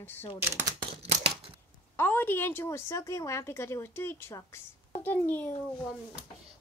and soda. All the engine was circling around because there were three trucks. The new um,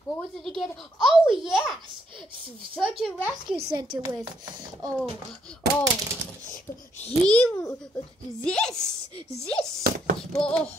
what was it again? Oh yes, Search and Rescue Center with oh oh he this this oh.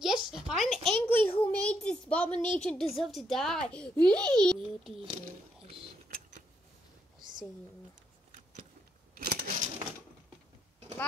Yes, I'm angry. Who made this abomination deserve to die? Will Diesel has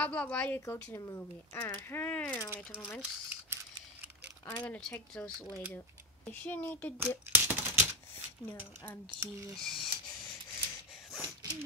Blah blah blah. You go to the movie. Uh huh. Little moments. I'm gonna take those later. I should need to do. No, I'm genius.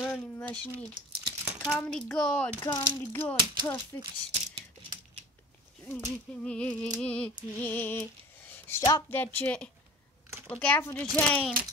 Only much need. Comedy god, comedy god, perfect. Stop that shit. Look out for the train.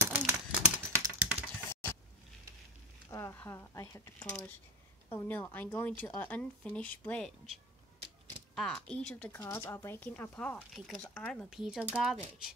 Uh huh, I have to pause. Oh no, I'm going to an unfinished bridge. Ah, each of the cars are breaking apart because I'm a piece of garbage.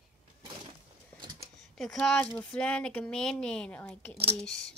The cars were flying like a madman, like this.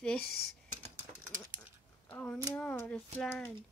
This. Oh no, they're flying.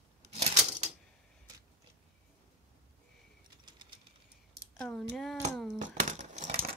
Oh no.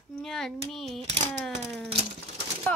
Not me. Um.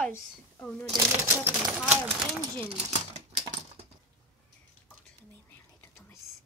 Oh no, they mixed up the fire engines. Go.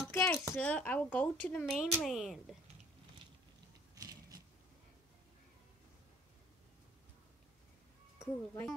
Okay, sir, I will go to the mainland. Cool, like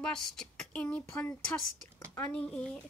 any fantastic, any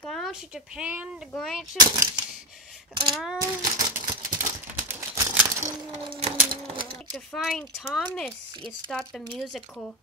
Gone to Japan, the greatest. Uh, find Thomas, you start the musical.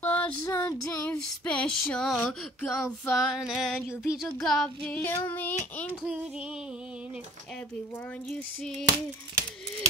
For something special, go find a new piece of garbage. Tell me, including everyone you see.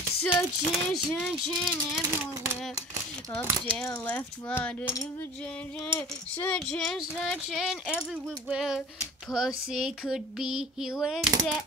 Searching, searching everywhere. Up, down, left, right, and searching, searching everywhere. Pussy could be here and there.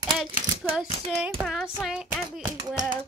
Pussy, pussy everywhere.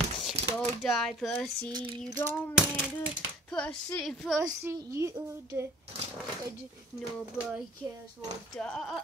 Go die, pussy, you don't matter. Pussy, pussy, you dead. Nobody cares for dog.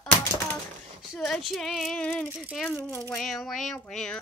Searching everywhere. Wham, wham,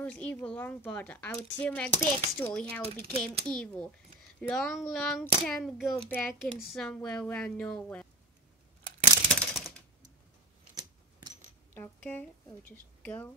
was evil long bother, I would tell my backstory how it became evil. Long, long time ago back in somewhere around nowhere. Okay, I'll just go.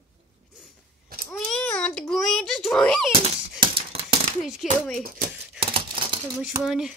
We want the greatest dreams! Please kill me. So much fun.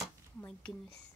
Oh my goodness.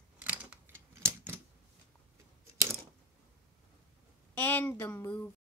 And the movie.